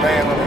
band on the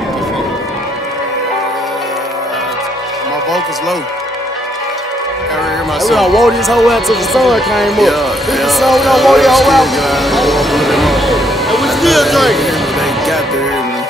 My vocals low. I really hear myself. We done wore this whole out till the sun came up. Yeah, this yeah. the sun, we done wore this whole out. And we still drinking. They got to hear me.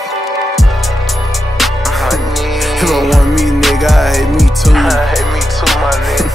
If I want me, nigga, I hate me too. I hate me too, my nigga.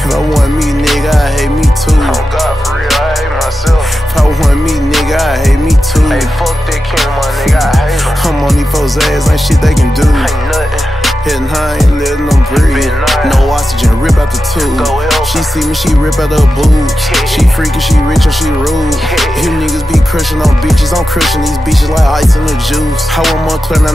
If I want me, nigga, I hate me too. Oh God, for real, I hate myself. If I want me, nigga, I hate me too. Hey, fuck that king, my nigga, I hate him. I'm on these folks' ass, ain't shit they can do. Ain't nothing. Hitting high, ain't letting them breathe. No oxygen, rip out the tube. She see me, she rip out her boobs. She freaky, she rich, and she rude. You niggas be crushing on beaches, I'm crushing these beaches like ice in the juice. How I'm Moncler, not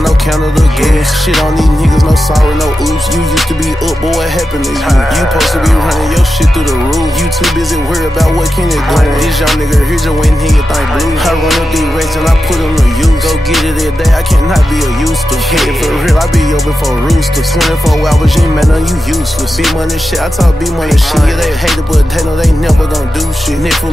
no Canada goose. Shit on these niggas, no sorry, no oops. You used to be up, boy, what happened to you? You supposed to be running your shit through the roof. You too busy worried about what can it do. This young nigga here just waiting here, think blue. I run up these racks and I put them to use. Go get it every day, I cannot be a used to. Hey, for real, I be open for roosters. 24 hours, you ain't man, you useless. Big money shit, I talk big money shit. Yeah, they hate it, but they know they never gon' do shit. Neck full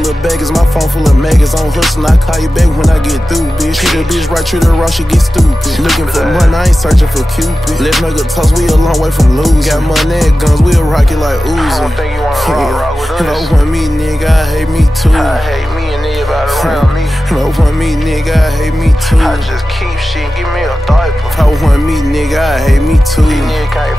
of baggers, my phone full of maggots. On hustle, I call you back when I get through, bitch. Treat a bitch right, treat her wrong, she get stupid. Looking for money, I ain't searching for Cupid. Let's make a toast, we a long way from losing. Got money and guns, we'll rock it like I don't think you wanna rock, rock with us. want me, nigga, I hate me too. I hate me and everybody around me. I want me, nigga, I hate me too. I just keep shit, give me a diaper. I want me, nigga, I hate me too. These niggas can't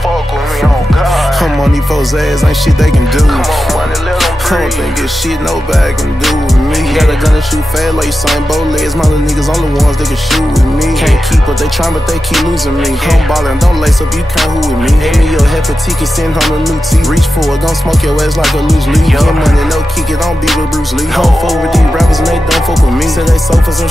fuck with me, oh God. I'm on these folks' ass, ain't shit they can do. Come on, money, let them I don't think it's shit nobody can do with me. Got a gun and shoot fast like Usain Bolt legs. My little niggas only ones that can shoot with me. Can't keep they trying, but they keep losing me. I'm ballin', don't lace up, you can't who with me. Hand me your hepatitis, send home a new T. Reach for it, gon' smoke your ass like a loose leaf. Get money, no kick it, don't be with Bruce Lee. Don't oh. fuck with these rappers and they don't fuck with me. Say they sold for some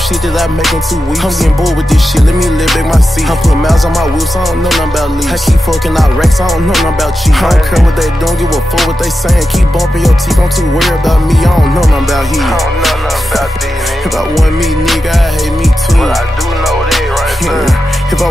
shit that I make in two weeks. I'm getting bored with this shit, let me live back my seat. I put miles on my wheels, I don't know nothing about lease. I keep fucking out racks, I don't know nothing about cheap. I don't care what they don't give a fuck what they saying. Keep bumping your teeth, I'm too worried about me, I don't know nothing about I heat. don't know nothing about these. I want me, nigga, I hate me too. But I do know that right there.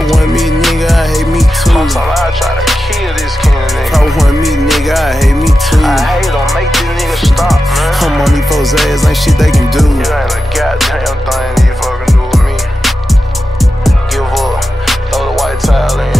If I want me, nigga, I hate me too. Sometimes I try to kill this king If nigga. I want me, nigga, I hate me too. I hate them, make these niggas stop, man. I'm on these folks' ass, ain't shit they can do. You ain't a goddamn thing you fucking do with me. Give up, throw the white towel in.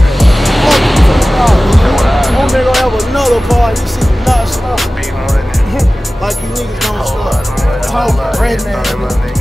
One day gonna have another party, you see not stop. Big money, Like you niggas don't stop. lot of money,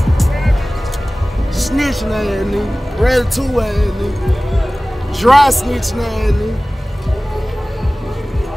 Snitching ass nigga. To ass nigga. Dry snitching ass nigga.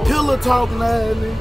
Pillow talking ass nigga.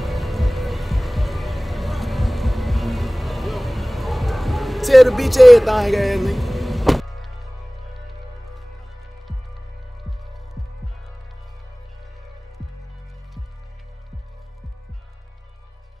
Tell the bitch everything ass nigga.